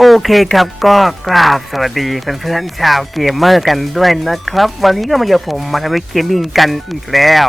โอเคครับก็กราบสวัสดีเพื่อนๆชาวเกมเมอร์กันด้วยนะครับ วันนี้ก็มาเจอผมมาทำเกมมิ่งกันอีกแล้ว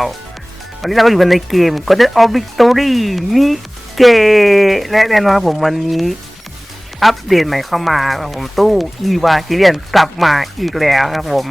วันนี้เราก็อยู่กันในเกม Golden of Victory มิเกและแน่นอนครับผมวันนี้ อัปเดตใหม่เข้ามาครับผมตู้อีวาจิเลียนกลับมาอีกแล้วครับผม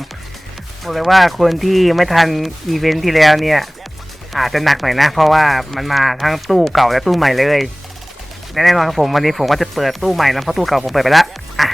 บอกเลยว่าคนที่ไม่ทันอีเวนท์ที่แล้วเนี่ย อาจจะหนักหน่อยนะ เพราะว่ามันมาทั้งตู้เก่าและตู้ใหม่เลย และแน่นอนครับผมวันนี้ผมก็จะเปิดตู้ใหม่นะเพราะตู้เก่าผมเปิดไปแล้วอะ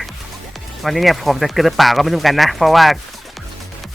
วันนี้เนี่ยผมจะเกินหรือเปล่าก็ไม่รู้กันนะ เพราะว่า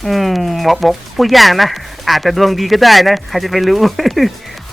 อืมบอกบอกผู้ยากนะอาจจะดวงดีก็ได้นะใครจะไปรู้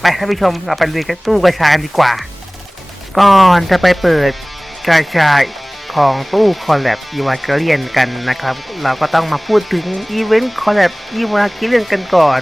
ไปท่านผู้ชมเราไปเลยกับตู้กระชากันดีกว่า ก่อนจะไปเปิดกระชายของตู้คอลแลบอีวาเกเลียนกันนะครับ เราก็ต้องมาพูดถึงอีเวนต์คอลแลบอีวาเกเลียนกันก่อน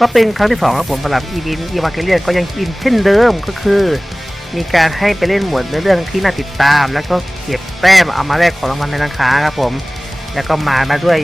ก็เป็นครั้งที่สองครับผมสำหรับอีเวนต์อีวาเกเลียนก็ยังอินเช่นเดิมก็คือ มีการให้ไปเล่นหมวดเนื้อเรื่องที่น่าติดตาม แล้วก็เก็บแต้มเอามาแลกของรางวัลในร้านค้าครับผม แล้วก็มามาด้วย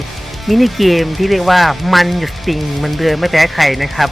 มินิเกมที่เรียกว่ามันหยุดติงมันเดิมไม่แพ้ใครนะครับ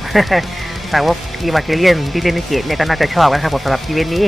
แต่ว่าอีวาเกเลียนที่เล่นในเกมเนี่ยก็น่าจะชอบกันครับผมสำหรับอีเวนต์นี้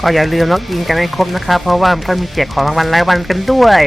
ก็อย่าลืมล็อกอินกันให้ครบนะครับ เพราะว่ามันก็มีแจกของรางวัลรายวันกันด้วย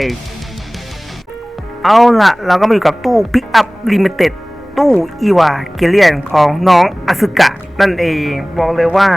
เอาละเราก็มาอยู่กับตู้ Pick Up Limited ตู้อีวาเกเลียนของน้องอสึกะนั่นเองบอกเลยว่า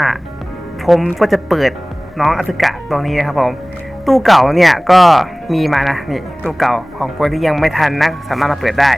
ผมก็จะเปิดน้องอสึกะตรงนี้นะครับผม ตู้เก่าเนี่ยก็มีมานะนี่ตู้เก่าของคนที่ยังไม่ทันนะสามารถมาเปิดได้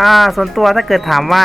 อ่าส่วนตัวถ้าเกิดถามว่า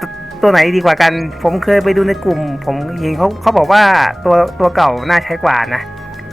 ตตัวไหนดีกว่ากัน ผมเคยไปดูในกลุ่ม ผมเห็นเขาเขาบอกว่าตัวตัวเก่าน่าใช้กว่านะ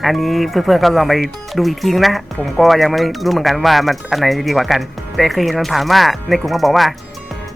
อันนี้เพื่อนๆก็ลองไปดูอีกทีนะ ผมก็ยังไม่รู้เหมือนกันว่ามันอันไหนดีกว่ากัน แต่เคยเห็นมันผ่านว่าในกลุ่มเขาบอกว่า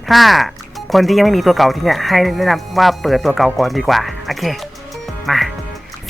ถ้าคนที่ยังไม่มีตัวเก่าที่เนี่ยให้แนะนำว่าเปิดตัวเก่าก่อนดีกว่า โอเค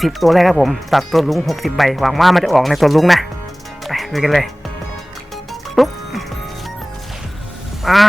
60 ตัวแรกครับผม ตัดตัวลุง 60 ใบ หวังว่ามันจะออกในตัวลุงนะ ไปดูกันเลยปุ๊บอ่า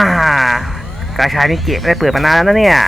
กาชานี่เก็บได้เปิดมานานแล้วนะเนี่ย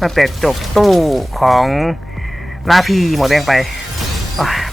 ตั้งแต่จบตู้ของลาพีหมดแรงไป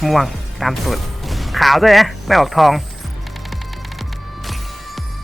ม่วงตามสุด ขาวด้วยนะ ไม่ออกทอง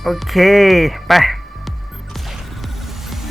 โอเค ไป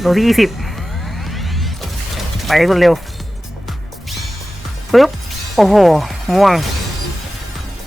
โลที่ 20 ไปให้เร็ว ปึ๊บ โอ้โห ม่วง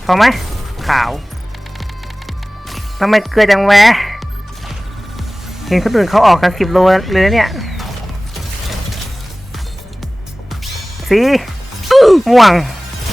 พอไหม ขาวทำไมเกิดจังแวะ เห็นคนอื่นเขาออกกันสิบโลเลยเนี่ย สีม่วง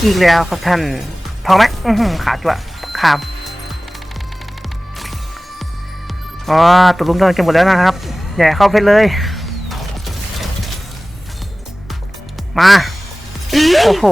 อีกแล้วครับท่าน พอไหมขาจ้ะขามอ๋อตัวลุงกำลังจะหมดแล้วนะครับ ใหญ่เข้าเพชรเลย มา โอ้โห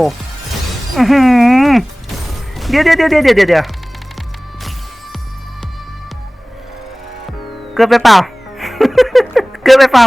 เดี๋ยวเดี๋ยวเดี๋ยวเดี๋ยวเดี๋ยวเดียวเกินไปเปล่า เกินไปเปล่า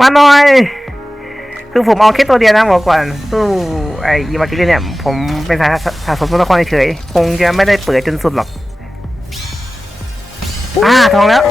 มาหน่อย คือผมเอาแค่ตัวเดียวนะบอกก่อนตู้ไออีวากิเนี่ย ผมเป็นสายสะสมตัวละครเฉยคงจะไม่ได้เปิดจนสุดหรอก อ่าทองแล้ว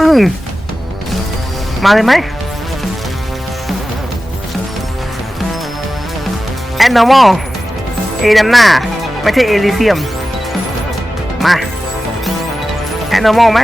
อึ้งมาเลยไหม แอนนอร์มอลเอดำหน้า ไม่ใช่เอลิเซียม มาแอนนอร์มอลไหม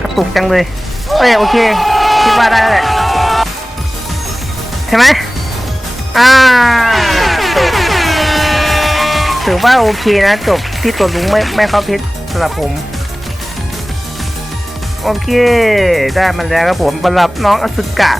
กระตุกจังเลยเอ้ยโอเค คิดว่าได้แล้วแหละใช่ไหมอ่าถือว่าโอเคนะ จบที่ตัวลุงไม่ไม่เข้าเพชรสำหรับผม โอเค ได้มันแล้วครับผมสำหรับน้องอสุกะ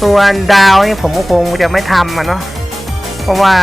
ส่วนดาวนี่ผมก็คงจะไม่ทำมันเนาะ เพราะว่า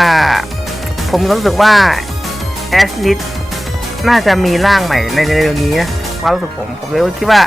ผมรู้สึกว่าแอสนิดน่าจะมีร่างใหม่ในเร็วนี้นะความรู้สึกผมผมเลยคิดว่า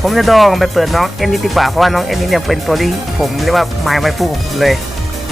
ผมจะดองไปเปิดน้องเอ็นนิดดีกว่าเพราะว่าน้องเอ็นนิดเนี่ยเป็นตัวที่ผมเรียกว่าไม้ไวฟูของผมเลย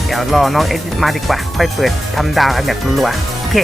เดี๋ยวรอน้องเอ็นนิดมาดีกว่า ค่อยเปิดทำดาวอันแบบรัวๆโอเค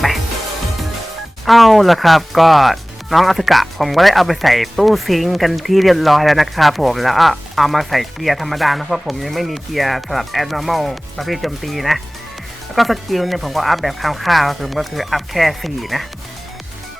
ไปเอาละครับก็ น้องอัสกะ ผมก็ได้เอาไปใส่ตู้ซิงกันที่เรียบร้อยแล้วนะครับผมแล้วก็เอามาใส่เกียร์ธรรมดานะเพราะผมยังไม่มีเกียร์สำหรับแอดนอร์มอลประเภทโจมตีนะ แล้วก็สกิลเนี่ยผมก็อัพแบบคร่าวคือก็คืออัพแค่4นะ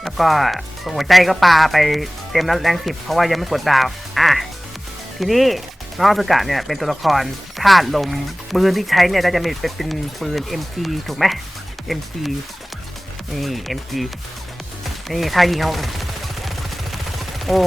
แล้วก็หัวใจก็ปาไปเต็มแล้วแรงสิบเพราะว่ายังไม่กดดาวอะทีนี้น้องอสุกะเนี่ยเป็นตัวละครธาตุลมปืนที่ใช้เนี่ยน่าจะเป็นเป็นปืน MG ถูกไหม MG นี่ MG นี่ท่ายิงเขาโอ้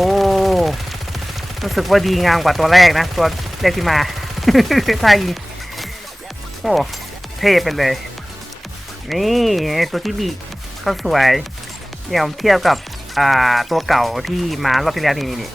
รู้สึกว่าดีงามกว่าตัวแรกนะ ตัวแรกที่มาท่ายิงโอ้เท่ไปเลย นี่ตัวที่บีก็สวยเนี่ยผมเทียบกับอ่าตัวเก่าที่มารอบที่แล้วนี่นี่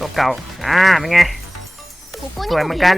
ตัวเก่าอ่าเป็นไงสวยเหมือนกัน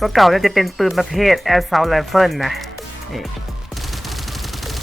ตัวเก่าจะเป็นปืนประเภท assault rifle นะนี่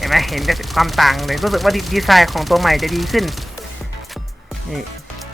ห็นไหมเห็นความต่างเลยรู้สึกว่าดีดไซน์ของตัวใหม่จะดีขึ้น นี่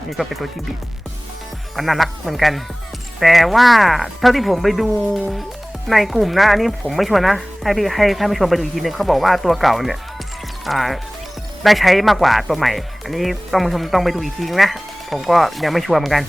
นี่ก็เป็นตัวที่บิดก็น่ารักเหมือนกัน แต่ว่าเท่าที่ผมไปดูในกลุ่มนะ อันนี้ผมไม่ชวนนะ ให้พี่ให้ถ้าไม่ชวนไปดูอีกทีนึงเขาบอกว่าตัวเก่าเนี่ยได้ใช้มากกว่าตัวใหม่ อันนี้ต้องผู้ชมต้องไปดูอีกทีนึงนะ ผมก็ยังไม่ชัวร์เหมือนกัน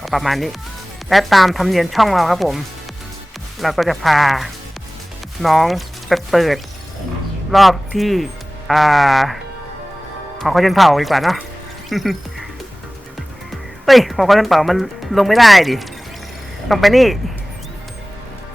ก็ประมาณนี้ และตามธรรมเนียมช่องเราครับผม เราก็จะพาน้องไปเปิด รอบที่ อ่าหอคอยชนเผาดีกว่าเนาะเฮ้ยหอคอยชนเผามันลงไม่ได้ดิต้องไปนี่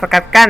สกัดกั้น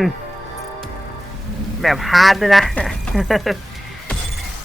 แบบฮาร์ดด้วยนะ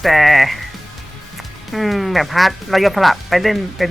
แต่ อืม แบบฮาร์ดเรายอมสลับไปเล่นเป็น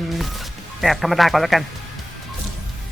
แบบธรรมดาก่อนแล้วกัน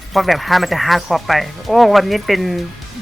เพราะแบบฮาร์ดมันจะฮาร์ดคอไป โอ้ วันนี้เป็น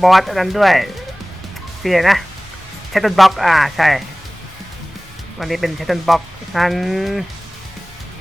บอสอันนั้นด้วยเสียนะ ชัตเติลบล็อกอ่าใช่ วันนี้เป็นชัตเติลบล็อกนั้น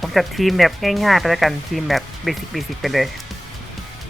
ผมจัดทีมแบบง่ายๆ ไปแล้วกันทีมแบบเบสิกเบสิกไปเลย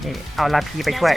นี่เอาลาพีไปช่วย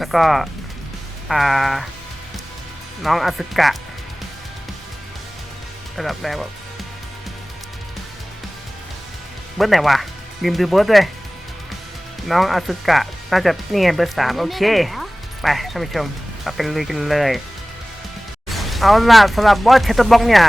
แล้วก็ อ่า น้องอาสึกะระดับแรกแบบเบิร์ดไหนวะลืมดูเบิร์ดด้วย น้องอาสึกะน่าจะนี่ไงเบอร์สามโอเค ไปท่านผู้ชมเราเป็นลุยกันเลย เอาล่ะสำหรับบอสเชตเตอร์บ็อกเนี่ย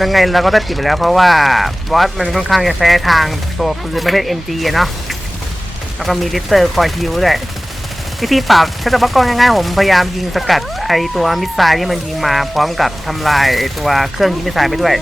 ยังไงเราก็ได้ติดไปแล้วเพราะว่าบอสมันค่อนข้างจะใช้ทางตัวปืนไม่ใช่ MG อะเนาะแล้วก็มีลิตเตอร์คอยฮิวด้วยวิธีปราบเชตเตอร์บ็อกก็ง่ายๆผมพยายามยิงสกัดไอตัวมิสไซล์ที่มันยิงมาพร้อมกับทำลายไอตัวเครื่องยิงมิสไซล์ไปด้วย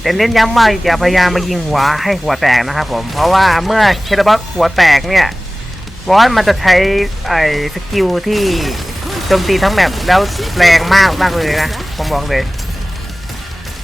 แต่เน้นย้ำว่าอย่าพยายามมายิงหัวให้หัวแตกนะครับผมเพราะว่าเมื่อเชตเตอร์บ็อกหัวแตกเนี่ยบอสมันจะใช้ไอสกิลที่ โจมตีทั้งแมปแล้วแรงมากมากเลยนะ ผมบอกเลย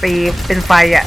ตีเป็นไฟอะ่ะ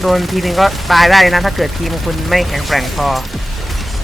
โดนทีนึงก็ตายได้นะ ถ้าเกิดทีมคุณไม่แข็งแกร่งพอ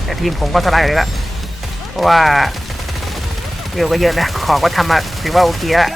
แต่ทีมผมก็สลายเลยละ เพราะว่าเร็วก็เยอะนะ ขอก็ทำมาถือว่าโอเคแล้ว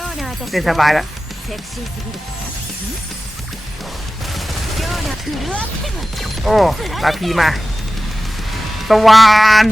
เล่นสบายแล้วโอ้ลาพีมา สวาน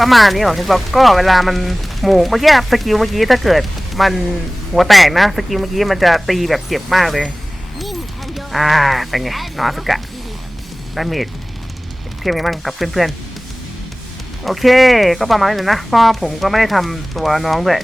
ประมาณนี้ของเทนบ็อกก็เวลามันหมู่เมื่อกี้สกิลเมื่อกี้ถ้าเกิดมันหัวแตกนะสกิลเมื่อกี้มันจะตีแบบเจ็บมากเลย อ่าเป็นไงนอสกะดาเมจเทียบกันบ้างกับเพื่อนๆ โอเค ก็ประมาณนี้นะเพราะผมก็ไม่ได้ทำตัวน้องด้วย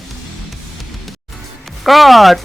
ก็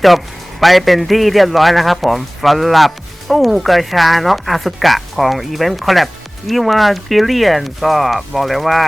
จบไปเป็นที่เรียบร้อยนะครับผมสำหรับตู้กระชาน้องอาสุกะของอีเวนต์คอลแลบยิมาเกเลียนก็บอกเลยว่า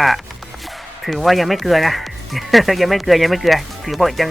ถือว่ายังไม่เกินนะ ยังไม่เกินยังไม่เกินถือว่ายัง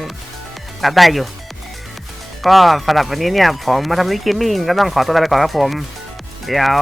รับได้อยู่ ก็สำหรับวันนี้เนี่ย ผมมาทำลิเกมมิ่งก็ต้องขอตัวลาไปก่อนครับผม เดี๋ยว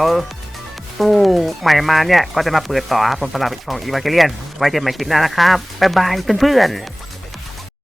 ตู้ใหม่มาเนี่ย ก็จะมาเปิดต่อครับผมสำหรับของอีวาเกเลียน ไว้เจอใหม่คลิปหน้านะครับ บ๊ายบายเพื่อนๆ